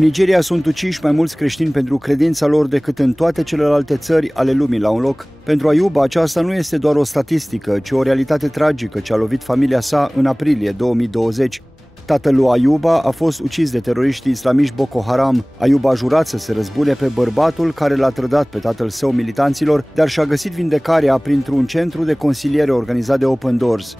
În Nigeria sunt uciși mai mulți creștini pentru credința lor decât în toate celelalte țări ale lumii la un loc. Pentru Ayuba, aceasta nu este doar o statistică, ci o realitate tragică ce a lovit familia sa în aprilie 2020. Tatăl lui Ayuba a fost ucis de teroriștii islamiști Boko Haram. Ayuba a jurat să se răzbune pe bărbatul care l-a trădat pe tatăl său militanților, dar și-a găsit vindecarea printr-un centru de consiliere organizat de Open Doors.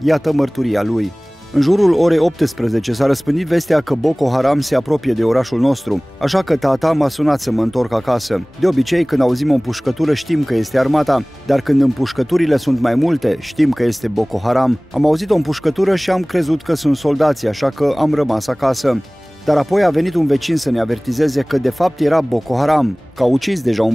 Iată mărturia lui. În jurul orei 18 s-a răspândit vestea că Boko Haram se apropie de orașul nostru, așa că tata m-a sunat să mă întorc acasă. De obicei, când auzim o împușcătură, știm că este armata, dar când împușcăturile sunt mai multe, știm că este Boko Haram. Am auzit o împușcătură și am crezut că sunt soldați, așa că am rămas acasă. Dar apoi a venit un vecin să ne avertizeze că de fapt era Boko Haram, că au ucis deja un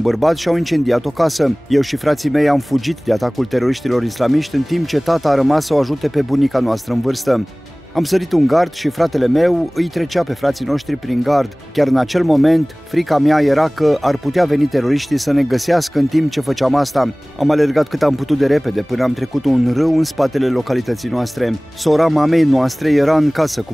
bărbat și au incendiat o casă. Eu și frații mei am fugit de atacul teroriștilor islamiști în timp ce tata a rămas să o ajute pe bunica noastră în vârstă. Am sărit un gard și fratele meu îi trecea pe frații noștri prin gard. Chiar în acel moment, frica mea era că ar putea veni teroriștii să ne găsească în timp ce făceam asta. Am alergat cât am putut de repede până am trecut un râu în spatele localității noastre. Sora mamei noastre era în casă cu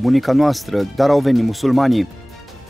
bunica noastră, dar au venit musulmanii.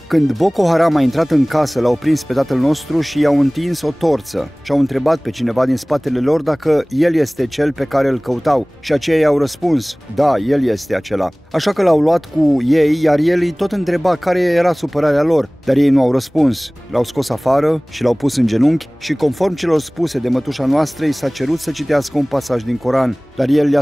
Când Boko Haram a intrat în casă, l-au prins pe tatăl nostru și i-au întins o torță și au întrebat pe cineva din spatele lor dacă el este cel pe care îl căutau și aceia i-au răspuns, da, el este acela. Așa că l-au luat cu ei, iar el îi tot întreba care era supărarea lor, dar ei nu au răspuns. L-au scos afară și l-au pus în genunchi și conform celor spuse de mătușa noastră, i s-a cerut să citească un pasaj din Coran, dar el le-a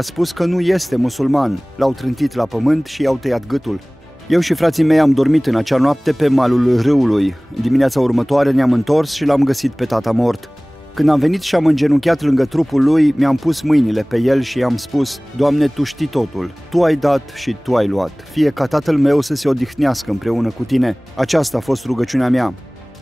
spus că nu este musulman. L-au trântit la pământ și i-au tăiat gâtul. Eu și frații mei am dormit în acea noapte pe malul râului. Dimineața următoare ne-am întors și l-am găsit pe tata mort. Când am venit și am îngenunchiat lângă trupul lui, mi-am pus mâinile pe el și i-am spus, Doamne, Tu știi totul, Tu ai dat și Tu ai luat, fie ca tatăl meu să se odihnească împreună cu Tine. Aceasta a fost rugăciunea mea.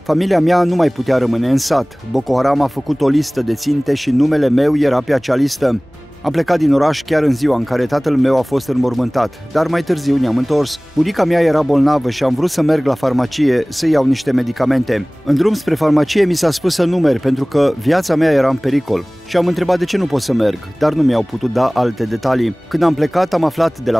Familia mea nu mai putea rămâne în sat. Boko Haram a făcut o listă de ținte și numele meu era pe acea listă. Am plecat din oraș chiar în ziua în care tatăl meu a fost înmormântat, dar mai târziu ne-am întors. Bunica mea era bolnavă și am vrut să merg la farmacie să iau niște medicamente. În drum spre farmacie mi s-a spus să nu merg pentru că viața mea era în pericol și am întrebat de ce nu pot să merg, dar nu mi-au putut da alte detalii. Când am plecat, am aflat de la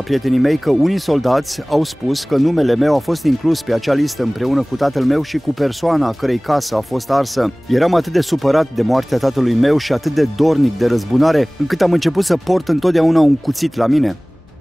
prietenii mei că unii soldați au spus că numele meu a fost inclus pe acea listă împreună cu tatăl meu și cu persoana a cărei casă a fost arsă. Eram atât de supărat de moartea tatălui meu și atât de dornic de răzbunare, încât am început să port întotdeauna un cuțit la mine.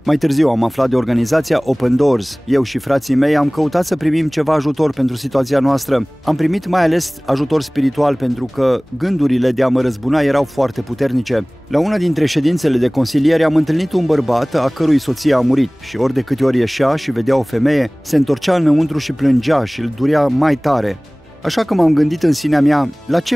Mai târziu am aflat de organizația Open Doors. Eu și frații mei am căutat să primim ceva ajutor pentru situația noastră. Am primit mai ales ajutor spiritual pentru că gândurile de a mă răzbuna erau foarte puternice. La una dintre ședințele de consiliere am întâlnit un bărbat a cărui soție a murit și ori de câte ori ieșea și vedea o femeie, se întorcea înăuntru și plângea și îl durea mai tare. Așa că m-am gândit în sinea mea, la ce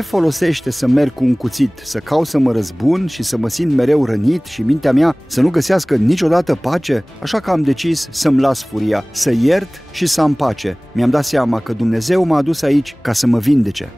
folosește să merg cu un cuțit, să caut să mă răzbun și să mă simt mereu rănit și mintea mea să nu găsească niciodată pace? Așa că am decis să-mi las furia, să iert și să am pace. Mi-am dat seama că Dumnezeu m-a adus aici ca să mă vindece.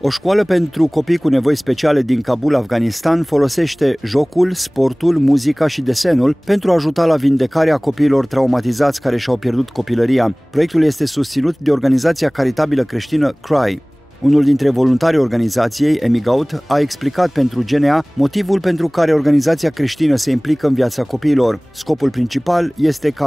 O școală pentru copii cu nevoi speciale din Kabul, Afganistan, folosește jocul, sportul, muzica și desenul pentru a ajuta la vindecarea copiilor traumatizați care și-au pierdut copilăria. Proiectul este susținut de organizația caritabilă creștină Cry. Unul dintre voluntarii organizației, Emigaut, a explicat pentru GNA motivul pentru care organizația creștină se implică în viața copiilor. Scopul principal este ca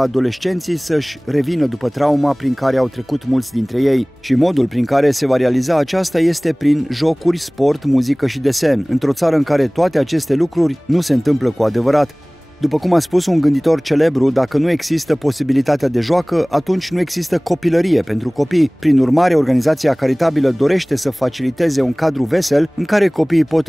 adolescenții să-și revină după trauma prin care au trecut mulți dintre ei și modul prin care se va realiza aceasta este prin jocuri, sport, muzică și desen, într-o țară în care toate aceste lucruri nu se întâmplă cu adevărat. După cum a spus un gânditor celebru, dacă nu există posibilitatea de joacă, atunci nu există copilărie pentru copii. Prin urmare, organizația caritabilă dorește să faciliteze un cadru vesel în care copiii pot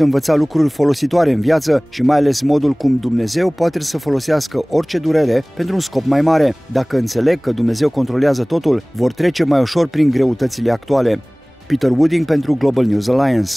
învăța lucruri folositoare în viață și mai ales modul cum Dumnezeu poate să folosească orice durere pentru un scop mai mare. Dacă înțeleg că Dumnezeu controlează totul, vor trece mai ușor prin greutățile actuale. Peter Wooding pentru Global News Alliance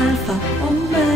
Alpha Omega.